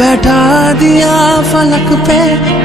बैठा दिया फलक पे,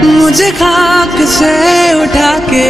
मुझे खाक से उठा के।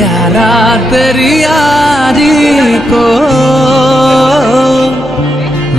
यारा तेरी यारी को।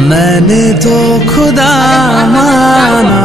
मैंने तो खुदा माना,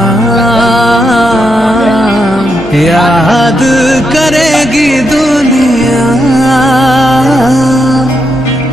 याद करेगी दुनिया।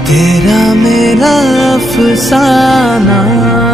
तेरा मेरा अफसाना।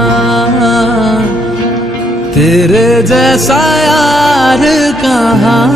तेरे जैसा यार कहाँ?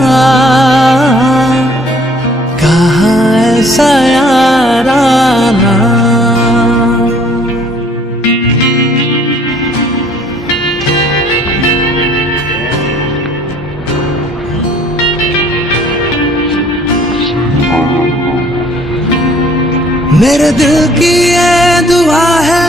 मेरे दिल की ये दुआ है,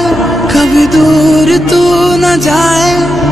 कभी दूर तू न जाए।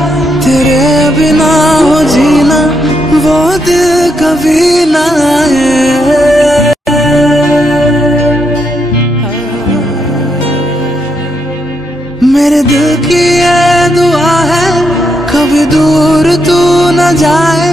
कभी न आए मेरे दिल की ये दुआ है, कभी दूर तू न जाए।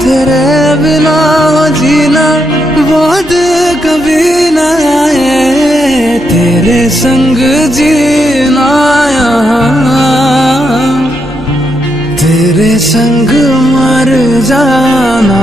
तेरे बिना जीना दिल कभी न आए। तेरे संग जीना तेरे संग मर जाना।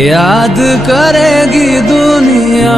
याद करेगी दुनिया।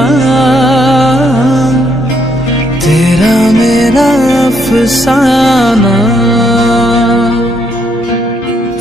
तेरा मेरा अफसाना।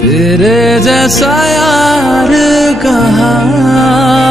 तेरे जैसा यार कहाँ।